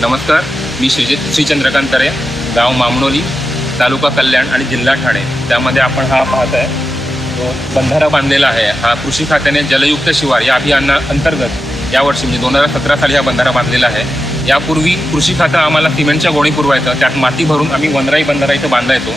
नमस्कार मी श्रीजित श्री चंद्रकांत तरे गाव मामणोली तालुका कल्याण आणि जिल्हा ठाणे. त्यामध्ये आपण हा पाहत आहे. तो बंधारा बांधलेला आहे हा कृषी खात्याने जलयुक्त शिवार या अभियाना अंतर्गत यावर्षी म्हणजे दोन हजार सतरा साली हा बंधारा बांधलेला आहे. यापूर्वी कृषी खातं आम्हाला सिमेंटच्या गोणी पुरवायचं त्यात माती भरून आम्ही वनराई बंधारा इथं बांधायचो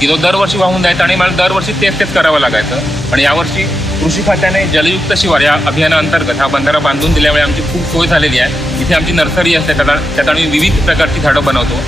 की तो दरवर्षी वाहून जायचा आणि मला दरवर्षी तेच तेच करावं लागायचं. पण यावर्षी कृषी खात्याने जलयुक्त शिवार या अभियानाअंतर्गत हा बंधारा बांधून दिल्यामुळे आमची खूप सोय झालेली आहे. इथे आमची नर्सरी असते त्याला त्यात आम्ही विविध प्रकारची झाडं बनवतो.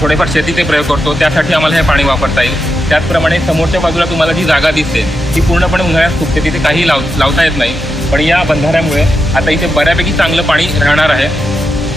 थोडेफार शेतीचे प्रयोग करतो. त्यासाठी आम्हाला हे पाणी वापरता येईल. त्याचप्रमाणे समोरच्या बाजूला तुम्हाला जी जागा दिसते ती पूर्णपणे उन्हाळ्यात सुकते तिथे काही लाव लावता येत नाही. पण या बंधाऱ्यामुळे आता इथे बऱ्यापैकी चांगलं पाणी राहणार आहे.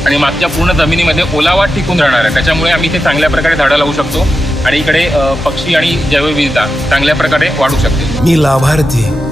आणि मागच्या पूर्ण जमिनीमध्ये ओलावा टिकून राहणार आहे. त्याच्यामुळे आम्ही इथे चांगल्या प्रकारे झाडं लावू शकतो. आणि इकडे पक्षी आणि जैवविविधता चांगल्या प्रकारे वाढू शकते. मी लाभार्थी.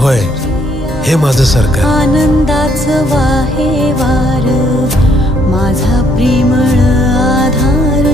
होय. हे माझं सरकार. आनंदाचं वाहे वार माझा प्रेमळ आधार.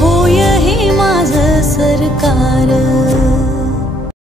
होय हे माझं सरकार.